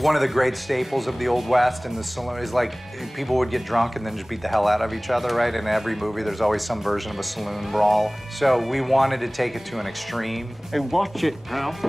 One of the great staples of the Old West and the saloon is like people would get drunk and then just beat the hell out of each other, right? In every movie, there's always some version of a saloon brawl. So we wanted to take it to an extreme. Hey, watch it, Ralph.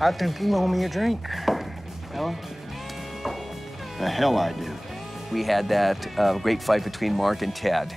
I think you owe me a drink. Ellen? The hell I do. We had that uh, great fight between Mark and Ted.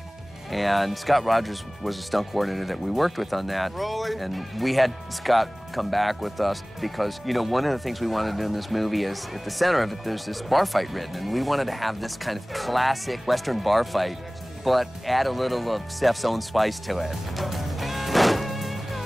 And Scott Rogers was a stunt coordinator that we worked with on that. Rolling. And we had Scott come back with us because, you know, one of the things we wanted to do in this movie is at the center of it, there's this bar fight written. And we wanted to have this kind of classic Western bar fight, but add a little of Seth's own spice to it.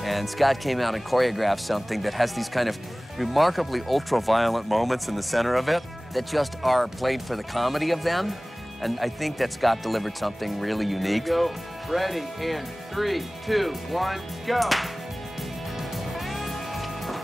And Scott came out and choreographed something that has these kind of remarkably ultra-violent moments in the center of it that just are played for the comedy of them. And I think that Scott delivered something really unique. Go. Ready, and three, two, one, go.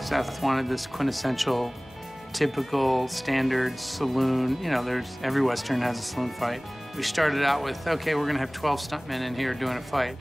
Seth wanted this quintessential, typical, standard saloon. You know, there's every Western has a saloon fight. We started out with, okay, we're gonna have 12 stuntmen in here doing a fight.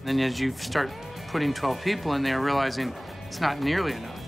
And then as you start putting 12 people in there, realizing it's not nearly enough.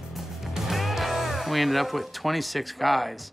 We ended up with 26 guys.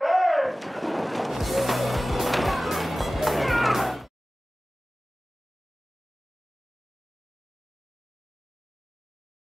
And, and.